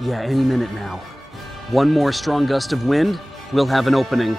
Yeah, any minute now. One more strong gust of wind, we'll have an opening.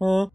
Huh?